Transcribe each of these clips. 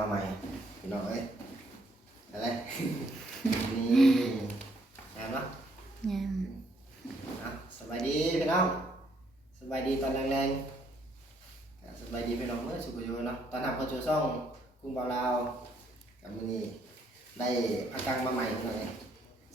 มาใหม่พี่น้องเอ้ยอะไรนี่งามเนาะงามอะสบายดีพี่น้องสบายดีตอนแรงๆอะสบายดีพี่น้องเมื่อสุขโยเนาะตอนทำประจูซ่องกรุงบาลาวกับมือนี้ได้อากังมาใหม่หน่อย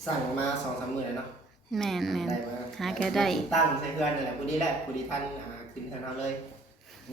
สั่งมาสองสามมื้อแล้วเนาะแม่นแม่นได้มาหาแกได้ตั้งใส่เพื่อนนี่แหละผู้ดีแหละผู้ดีท่านอ่าขึ้นทางเราเลย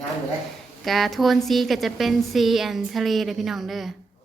งามอยู่เลย กาโทนสีก็จะเป็นสีอันทะเลเด้อพี่น้องเด้อ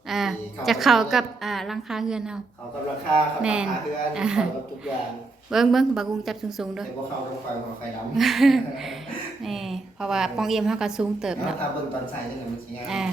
อ่าสีขาวจะเข้ากับอ่าหลังคาเฮือนเฮา เขากับราคาเขาแม่กับนราคาเพื่อนอ่าเขากับทุกอย่างเบิ่งเบิ่งบากุงจับสูงๆเด้อแต่พวกเขาต้องไฟของไฟดำแหม่เพราะว่าปองเอี่ยมเฮาก็สูงเติบแล้วเนาะ ถ้าเบิ่งตอนใส่นี่แหละมันสิงามอ่า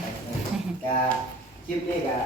ก็คลิปนี้ก็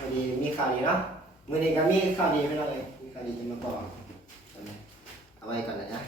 พอดีมีข่าวดีเนาะมื้อนี้ก็มีข่าวดีพี่น้องเอ้ยมีข่าวดีจะมาบอกเอาไว้ก่อนนะจ๊ะ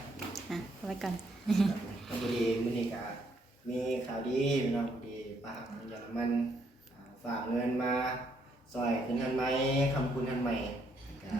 อะเอาไว้ก่อนก็พอดีมื้อนี้ก็ มีข่าวดีพี่น้องพอดีป้าทางเยอรมันอ่าฝากเงินมาซอยขึ้นทันไหมคำคุณทันใหม่ก็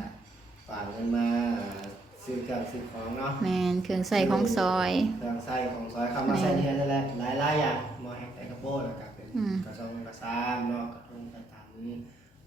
ฝากเงินมาอ่าซื้อเครื่องซื้อของเนาะแม่นเครื่องใส่ของซอย เครื่องใส่ของซอยคำมาใส่เนี่ยนั่นแหละหลายหลายๆอย่างหมอแฮกไอกระโปรงแล้วก็เป็นอืม กระซองกระซามเนาะกระทงกระตัน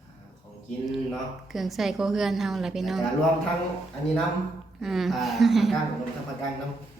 อ่าของกินเนาะเครื่องใส่ของเฮือนเฮาล่ะพี่น้องแล้วก็รวมทั้งอันนี้น้ำ อืม อ่าปากกั้งรวมทั้งปากกั้งน้ำเอ่อ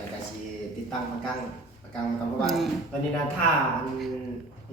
แล้วก็สิติดตั้งปากกั้งปากกั้งมันก็เพราะว่าอืม ตอนนี้นะถ้าอัน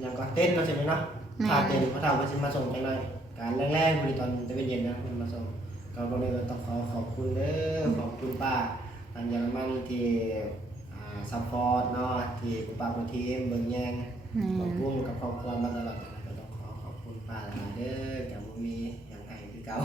ยังก็เต้นเนาะใช่ไหมเนาะแม่ ถ้าเต้นพระเจ้าก็สิมาส่งจังเลยการแรกๆพอดีตอนจะเป็นเย็นนะมันมาส่งเราก็เลยต้องขอขอบคุณเด้อขอบคุณป้าทางเยอรมันที่อ่าซัพพอร์ตเนาะที่คุณป้าคุณทีมเบิ่งแยง แม่ขอบนคุณกับครอบครัวมาตลอดก็ต้องขอขอบคุณป้าหลายเด้อกับบ่มีอย่างไรคือเก่า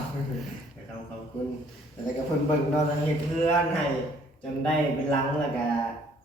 ก็ต้องขอบคุณแล้วก็เพิ่นเบิ่งเนาะทางเฮ็ดเพื่อนให้ จนได้เป็นหลังแล้วก็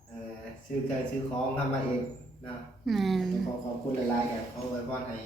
เอ่อซื้อเครื่องซื้อของทำมาเองเนาะแม่นขอขอบคุณหลายๆกับเขาไว้พรให้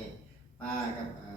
ป้ากับอ่า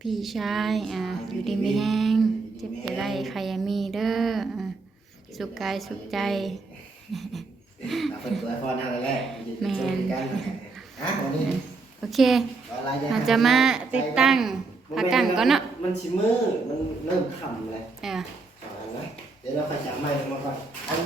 พี่ชายอ่าอยู่ดีมีแห้งเจ็บจะได้ใครยังมีเด้ออ่า สุขกายสุขใจอ่าเพิ่นเปิดพรให้แล้วแหละแม่นกันฮะวันนี้โอเคอะไรอย่งอาจจะมาติดตั้งผักกังก่อนเนาะ มันชิมือมันเริ่มขำเลยเออเอาละเดี๋ยวเราขยับไม้มาก่อนอัน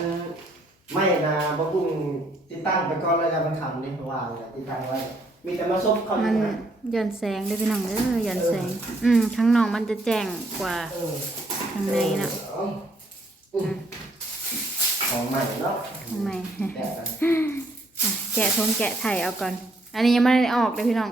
ไม่นะบ่กุ้งติดตั้งไปก่อนเลยนะมันขำนี่เพราะว่าอะไรติดตั้งไว้ มีแต่มาซบเข้ามันใช่ไหมหย่อนแสงเด้วยพี่น้องเด้อหย่อนแสง อืมข้างนอกมันจะแจ้งกว่าเออข้างในเนาะเอาอืมของใหม่เนาะทำไมแกะกันอะแกะทงแกะไถ่เอาก่อน อันนี้ยังไม่ได้ออกเลยพี่น้อง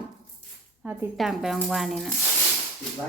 เอาติดตั้งไปรางวัลนี่เนาะติดไว้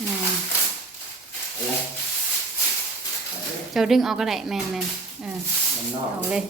อืมอะไร เจ้าดึงออกก็ได้แมนแมนเออมันนอกเอาเลย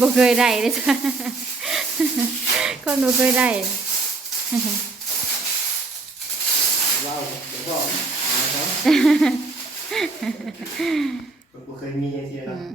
บ่เคยได้เลยจ้ะคนบ่เคยได้ว้าวเดี๋ยวบอกอ่านเนาะมันบ่เคยมีอย่างเสียอืเนาะม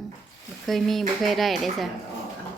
บ่เคยมีบ่เคยได้เลยจ้ะเอาเอา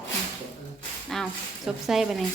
เอาซบไส้ไปนี่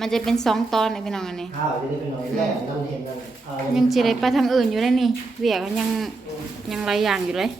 มันจะเป็นสองตอนเลยพี่น้องอันนี้ ข้าวจะได้เป็นน้อยแรกน้ำเห็นยังข้าวยังสิได้ไปทางอื่นอยู่เลยนี่เวียกมันยังยังหลายอย่างอยู่เลย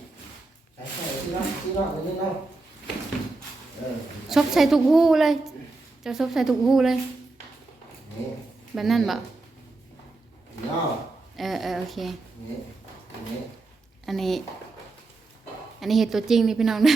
ใส่ใส่ที่นอกที่นอกที่นอกเออซบใส่ทุกหูเลยจะซบใส่ทุกหูเลยนี่แบบนั้นบ่นอกเออเออโอเค นี่นี่อันนี้ อันนี้เห็ดตัวจริงนี่พี่น้องนะ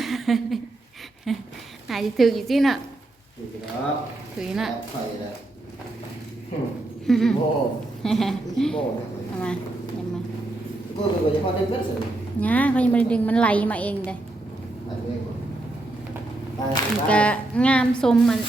หายจะถืออยู่จริงเนาะ ถูกแล้วถืออยู่เนาะไข่แล้วโบ้โบ้เนี่ยเอามาเอามาโบ้เป็นคนที่พอได้เพื่อนสุดเนี่ยเขายังไม่ได้ดึงมันไหลมาเองเลยอันนี้ก่อนไปมันไปก็งามสมมัน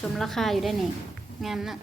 สมราคาอยู่ได้นี่งามเนาะ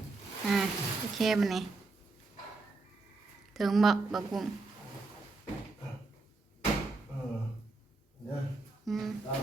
อ่าโอเคมันนี่ถึงบ่บักบุ้งเออเดี๋ยวอืมเอา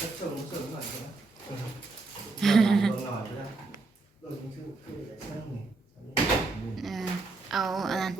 จะส่งส่งหน่อยใช่ไหมเออส่งหน่อยใช่ไหม เอาอันนั้น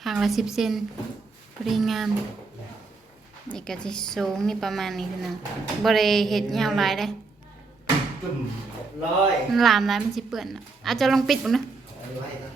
ข้างละสิบเซนพอดีงามนี่ก็สิสูงนี่ประมาณนี้คือนะบ่ได้เฮ็ดยาวลายเด้จุ่มร้อยมันลามลายมันสิเปื้อนน่ะอาจจะลองปิดบ่นะเอาไว้นะ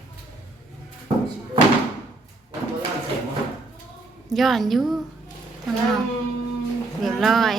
ย้อนอยู่ทางนอกเรียบร้อย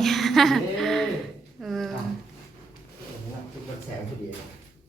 อ้ยเออนับจุดแสงพอดี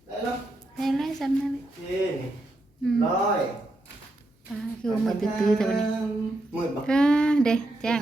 ได้แล้วได้เลยซ้ำนั่นเลยเอ้ยอืมร้อยอ่าคือว่ามือตื้อๆแต่วันนี้มืดปะก็เด้แจ้ง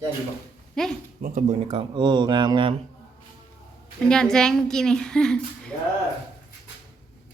แจ้งอยู่ปะเด้มันก็เบิ่งในกล้องโอ้งามงามมันย้อนแสงเมื่อกี้นี่ เด้อ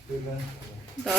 ดูกันก็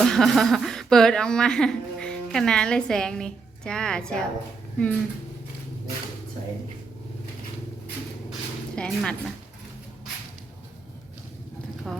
เปิดออกมาขนาดเลยแสงนี่ จ้าเชียวอืม ใส่ แสงหมัดนะขอ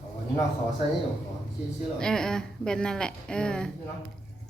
ขอนี่เนาะขอใส่นี่หรอขอชื่อชื่อหรอเออเออแบบนั้นแหละ เออนี่เนาะ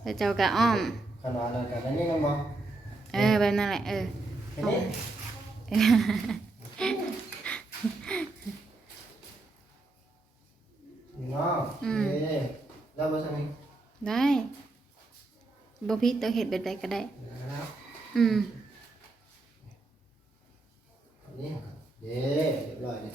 แล้วเจ้ากะอ้อมขนาดนั้นกันนี่กันบ่เออแบบนั้นแหละ เออแค่นี้เออนี่เนาะโอเคแล้วบ่ใช่นี่ได้บ่พิษตัวเห็ดแบบใดก็ได้แล้วอืม นี่ เย้เรียบร้อยเลย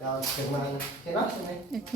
เราเก็บมาแค่นั้นใช่ไหมโอเค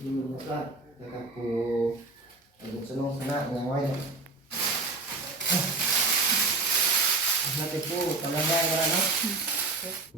อืมก็แล้วก็ปูอันนี้สนุกสนานยังไว้เนี่ยมาติดปูกำลังแดงกันแล้วเนาะ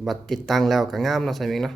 บัตรติดตั้งแล้วก็งามเนาะใส่เมงเนาะ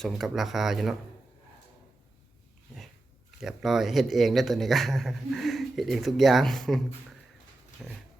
สมกับราคาอยู่เนาะเรียบร้อยเฮ็ดเองได้อตัวนี้ก็เฮ็ดเองทุกอย่างโอเค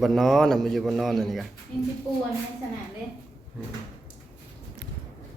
บนนอนน่ะมันอยู่บนนอนอันนี้ก็ยังสิปูอันในสนามเลย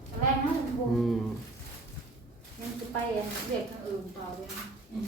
ตอนแรกเนาะปูอืมยังจะไปอันเรียกทางอื่นต่อเลยอืม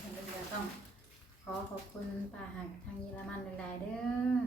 ฉันเลยต้อง ขอขอบคุณป้าหากทางเยอรมันหลายๆเด้อ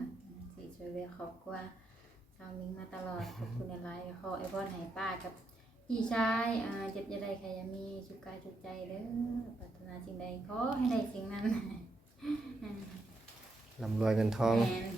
ที่ช่วยเหลือครอบครัวชาวมิงมาตลอดขอบคุณหลายๆขอไอ้บอนให้ป้ากับพี่ชายอ่าเจ็บจะได้ใครยังมีสุขกายสุขใจเด้อปรารถนาสิ่งใดขอให้ได้สิ่งนั้น ลำรวยเงินทองแม่น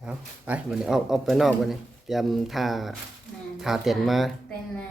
เอาไปวันนี้เอาเอาไปนอกวันนี้ เตรียมท่าแม่นทาเต้นมาเต้นนะ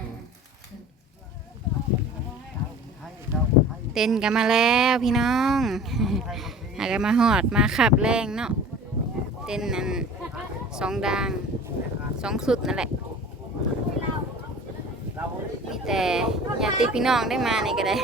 เต้นกันมาแล้วพี่น้อง หากันมาหอดมาขับแรงเนาะ เต้นนั้นสองดังสองสุดนั่นแหละ มีแต่ญาติพี่น้องได้มานี่ก็ได้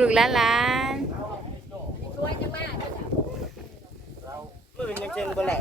ลูกๆหลานมื อยังเจงบ่แหละ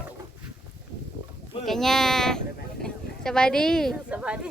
กันยาสบายดีสบายดี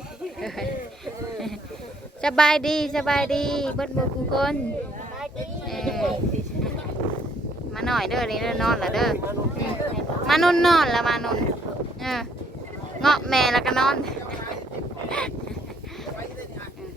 สบายดีสบายดีเบิดมือกูคนมาหน่อยเด้อนี่เด้อนอนละเด้อมานอนนอนละมานอนเออเงาะแม่แล้วก็นอน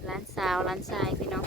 ร้านสาวร้านชายพี่น้อง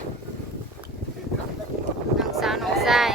น้องสาวน้องชาย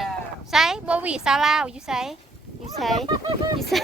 ใช้โบวีสาวลาวอยู่ใช้อยู่ ใช่ใช้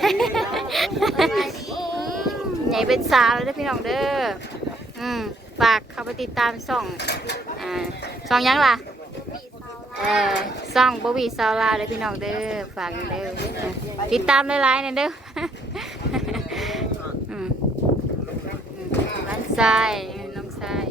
ใหญ่เป็นสาวแล้วเด้อพี่น้องเด้ออืมฝากเข้าไปติดตามช่องอ่าช่องหยังล่ะเออช่องบวีสาวลาเด้อพี่น้องเด้อฝากเด้อติดตามหลายๆเนี่ยเด้ออืมอืมร้านทรายน้องทราย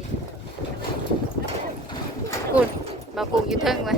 กุดบากุกอยู่เทิงไว้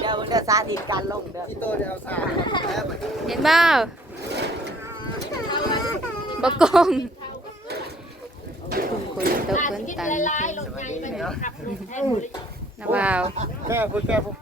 เดี๋ยวเดี๋ยวสาธิตการลงเด้อที่โตเดียวสามแล้วมันเห็นเปล่าบากงคนตกคนตันนะบ่าวแม่พูดแม่พูด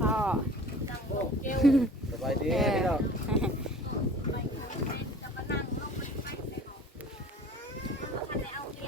พ่อสบายดีพี่น้อง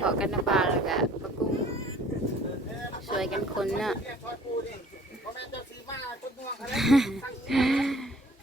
ขอกันนะบ่าวแล้วก็บากุงช่ วยกันคนเนาะ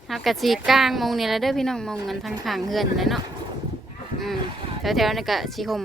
เฮากะสีกลางมงนี่แหละเด้อพี่น้องมงกันทางข้างเฮือนเลยเนาะอืมแถวๆนี่ก็สีห่ม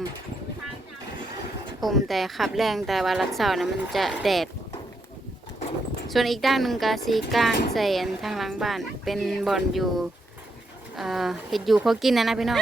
ห่มแต่ขับแรงแต่ว่ารักเสาร์นะมันจะแดด ส่วนอีกด้านหนึ่งก็สีกลางใส่อันทางหลังบ้าน เป็นบอนอยู่เอ่อเห็ดอยู่พอกินนะนะพี่น้อง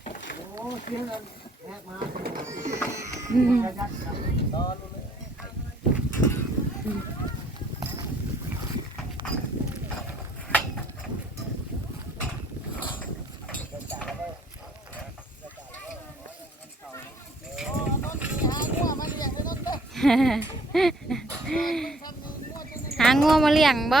หางัวมาเลี้ยงบ่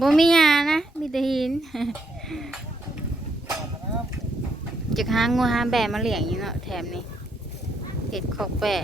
บ่มีหยานะ มีแต่หิน จากหางงูห้าแบะมาเหลี่ยงอยู่เนาะแถมนี่เติดขอกแบะ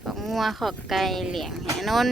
ขอกงัวขอกไก่เหลี่ยงแหนน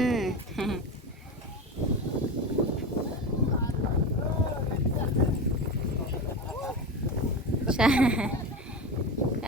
ใช่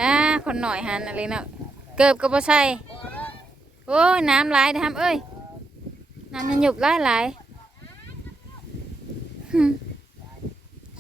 อ่าคนหน่อยหันอะไรเนาะเกือบก็บ่ใช่โอ้ยน้ำลายทำเอ้ยน้ำยันหยุบลไหลาย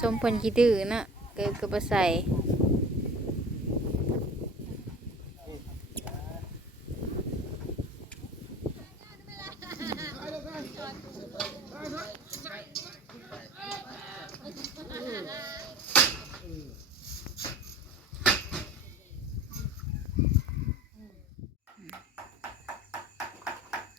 สมพลขี้ดื้อเนาะ เกิบก็บ่ใส่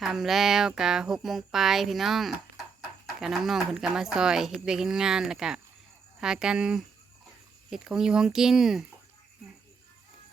ทำแล้วกะหกโมงปลายพี่น้องกะน้องๆเพิ่นก็มาซอยเฮ็ดเวกเฮ็ดงานแล้วก็ พากันเฮ็ดของอยู่ของกิน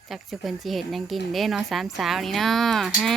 จักสุเพิ่นสิเฮ็ดหยังกินเด้เนาะสามสาวนี่เนาะฮะ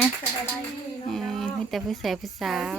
เออมีแต่ผู้ชายผู้สาว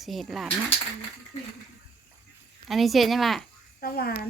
สิเฮ็ดลาบเนาะอันนี้สิเฮ็ดหยังล่ะสวาน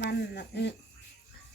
มันน่ะอืม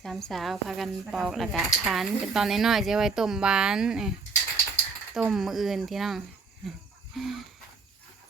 สามสาวพากันปอกแล้วก็คั้นเป็นตอนน้อยๆจะไว้ต้มหวานเอ้ยต้มมืออื่นที่น้อง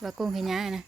ว่ากุ้งเห็นยังอะนะ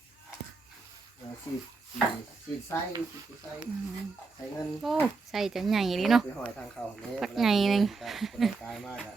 สีสีไส้สีไส้อืมใส่เงินโอ้ใส่จะใหญ่เลยเนาะไปหอยทางเขาเนี่ยปักใหญ่หนึ่งคนกายมากอะ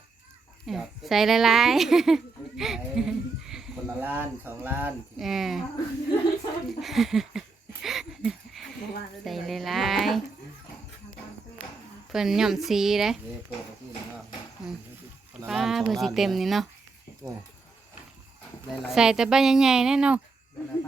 เออใส่หลายคนละล้านสองล้านๆเออใส่หลายๆเพิ่นหย่อมสีเลยเย่โปะที่เนาะอืมคนละป้าล้านสองเพิ่นสิล้านเต็มนี่เนาะโอ้ได้หลายใส่แต่ใบใหญ่ๆแน่เนาะ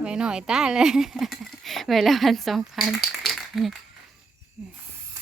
ใบหน่อยตายเลย ใบละพันสองพัน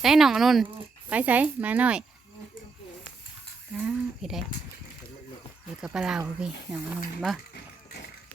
ใส่หน่องนุ่นไปใส่มาหน่อยอ้าพี่ได้อยู่กับปลาเราพี่หน่องนุ่นบ่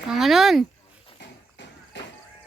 หน่องนุ่น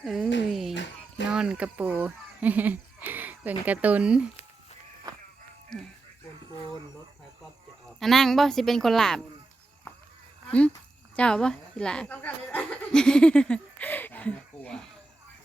เอ้ยนอนกระปูเป็นกระตุนอันนั่งบ่สิเป็นคนหลาบเจ้าบ่สิหลาบ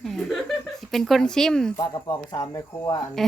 อืมสิเป็นคนชิม ปลากระป๋องสามแม่ครัวอันนี้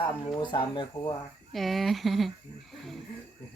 ลาบหมูสามแม่ครัวเออ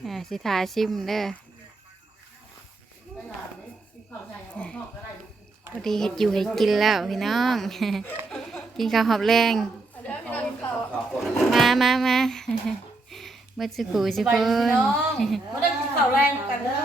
อ่าสิทาชิมเด้อพอดีเห็ดอยู่เห็ดกินแล้วพี่น้อง กินข้าวหอบแรง มามามาเมื่อสักครู่สักคนไม่ได้กินข้าวแรงกันเด้อ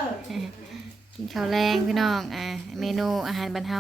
กินข้าวแรงพี่น้อง อ่า เมนูอาหารบรรเทา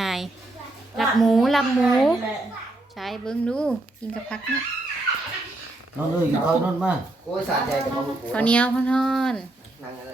ง่ายๆ ลับหมูลับหมูใช้เบิ้งดูกินกับพักเนาะนอนเลยเอานอนมาโอ้ยสาใจกับมันข้าวเหนียวข้าวทอนนั่งอะไร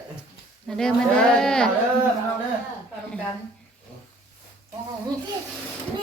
มาเด้อมาเด้อเด้อเอาเด้อ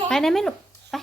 ไปได้ไหมลูกไป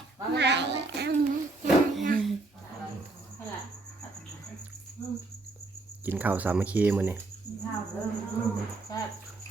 กินข้าวสามัคคีมื้อนี้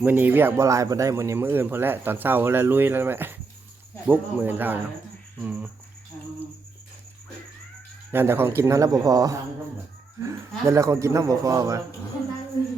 มื้อนี้เวียกบ่หลายบ่ได้มื้อนี้มื้ออื่นพุ่นแหละตอนเช้าพุ่นแหละลุยแล้วแม่ บุกมื้อเช้าเนาะอืมยันแต่ของกินเท่านั้นบ่พอยันแต่ของกินเท่าบ่พอว่ะ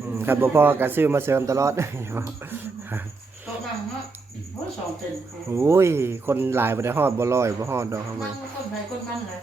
อืมคันบ่พอก็ซื้อมาเสริมตลอดโต๊ะนั่งเนาะโอ้ยสองเซนโอ้ย คนหลายบ่ได้ฮอดบ่ร้อยบ่ฮอดดอกครับนั่เบิ่งงคนไหนคนมันเลย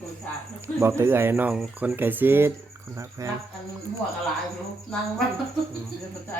ตัวชาบอกแตเอื้อยน้อง คนไก่ซีดคนรักแพงรักอันหัวกระลายอยู่นั่งมันเดี๋ยวมันจะ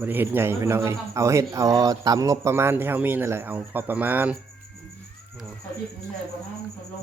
บ่ได้เฮ็ดใหญ่พี่น้องเอ้ยเอาเฮ็ดเอาตามงบประมาณที่เฮามีนั่นแหละเอาพอประมาณ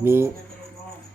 มี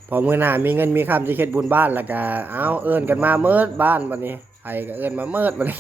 พอมื้อหน้ามีเงินมีคำสิเฮ็ดบุญบ้านแล้วก็เอาเอิ้นกันมาเมิดบ้านบัดนี้ไผก็เอิ้นมาเมิดบัดนี้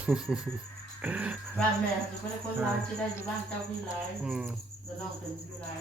บ้านแม่จะไม่ได้คนร้ายจะได้อยู่บ้านเจ้าพี่ร้ายอืมจะน้องเป็นพี่ร้าย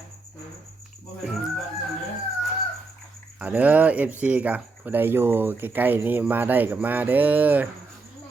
บ่เป็นบ้านคนนี้เอาเด้อ FC ก็ผู้ใดอยู่ใกล้ๆนี่มาได้ก็มาเด้อ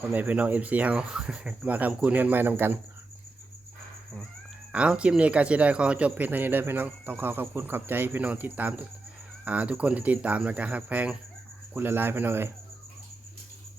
พ่อแม่พี่น้อง FC เฮา มาทำคุณเฮือนใหม่นำกัน เอาคลิปนี้ก็จะได้ขอจบเพียงเท่านี้เด้อพี่น้อง ต้องขอขอบคุณขอบใจพี่น้องที่ตามทุกอ่าทุกคนที่ติดตามแล้วก็ฮักแพงคุณละลายๆพี่น้องเอ้ย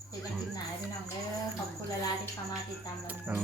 เจอกันที่ไหนพี่น้องเด้อขอบคุณหลายๆที่เข้ามาติดตามเราเอา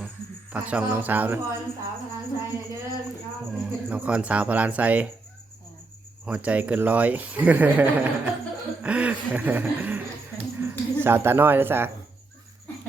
ฝากช่องน้องสาวนะคนสาวพลังใจเด้อพี่น้องอืมน้องคอนสาวพลานไซหัวใจเกินร้อย สาวตาน้อยนะจ๊ะ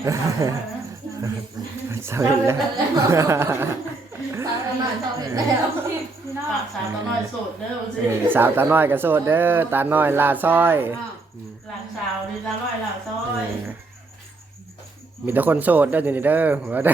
เาวสาวน้อยสาวแล้วปาสาวตาน้อยโสดเด้อสาวตาน้อยก็โสดเด้อตาน้อยลาซอยหลังสาวดีตาน้อยลาซอยมีแต่คนโสดเด้ออยู่นี่เด้อว่าได้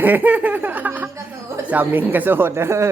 สาวมิงก็โสดเด้อ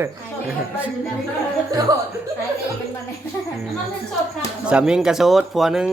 สาวมิงก็โสดผัวหนึ่ง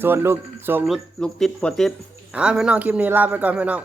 โสดลูกโสดลูกติดผัวติด อ้าวพื่อนน้องคลิปนี้ลาไปก่อนเพื่อนน้อง